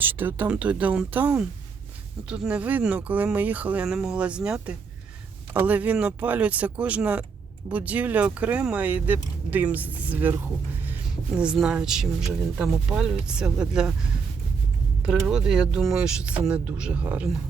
Бачите, там той даунтаун. Ну, Тут не видно, коли ми їхали, я не могла зняти. Але він опалюється, кожна будівля окрема і йде дим зверху. Не знаю, чим вже він там опалюється, але для природи я думаю, що це не дуже гарно.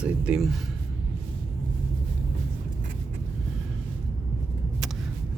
Цей дим.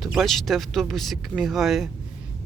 То бачите, автобусик мігає.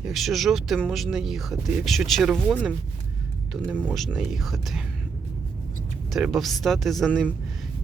Якщо жовтим можна їхати, якщо червоним, то не можна їхати. Треба встати за ним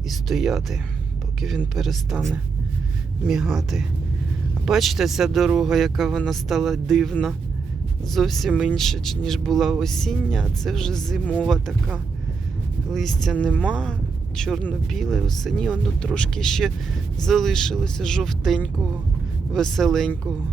і стояти, поки він перестане мігати. Бачите, ця дорога, яка вона стала дивна, зовсім інша, ніж була осіння, а це вже зимова така. Листя нема, чорно-біле, осені, воно трошки ще залишилося жовтенького, веселенького.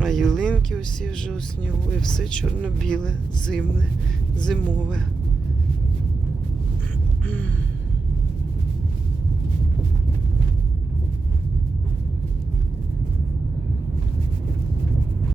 А ялинки усі вже у снігу, і все чорно-біле, зимне, зимове.